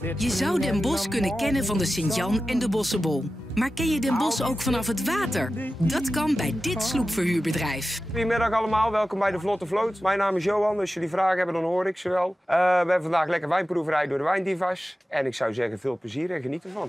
Je zou Den Bosch kunnen kennen van de Sint-Jan en de Bossenbol. Maar ken je Den Bosch ook vanaf het water? Dat kan bij dit sloepverhuurbedrijf. Goedemiddag allemaal, welkom bij de Vlotte Vloot. Mijn naam is Johan, als jullie vragen hebben dan hoor ik ze wel. Eh, we hebben vandaag lekker wijnproeverij door de Wijndivas. En ik zou zeggen veel plezier en geniet ervan.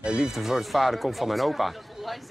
De liefde voor het varen komt van mijn opa.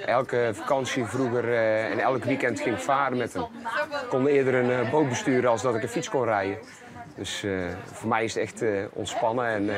Elke vakantie vroeger eh, en elk weekend ging varen met hem. Ik kon eerder een eh, boot besturen als dat ik een fiets kon rijden. Dus eh, voor mij is het echt eh, ontspannen en eh,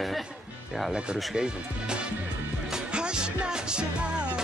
ja, lekker rustgevend.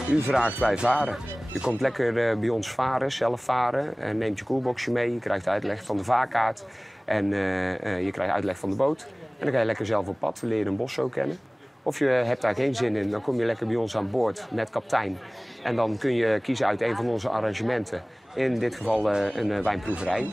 U vraagt wij varen. Je komt lekker eh, bij ons varen, zelf varen. En neemt je koelboxje mee. Je krijgt uitleg van de vaarkaart. En eh, eh, je krijgt uitleg van de boot. En dan ga je lekker zelf op pad. Leer je een bos zo kennen. Of je hebt daar geen zin in, dan kom je lekker bij ons aan boord met kaptein. En dan kun je kiezen uit een van onze arrangementen. In dit geval eh, een eh, wijnproeverij.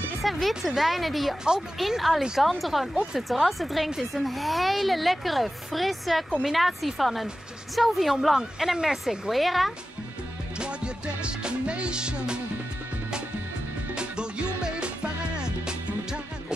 Dit zijn witte wijnen die je ook in Alicante gewoon op de terrassen drinkt. Het is een hele lekkere, frisse combinatie van een Sauvignon Blanc en een Merceguera.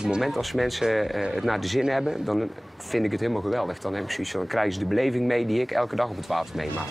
Het moment als mensen eh, het naar de zin hebben, dan vind ik het helemaal geweldig. Dan heb ik dan krijgen ze de beleving mee die ik elke dag op het water meemaak.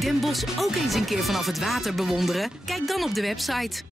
Den Bosch ook eens een keer vanaf het water bewonderen? Kijk dan op de website.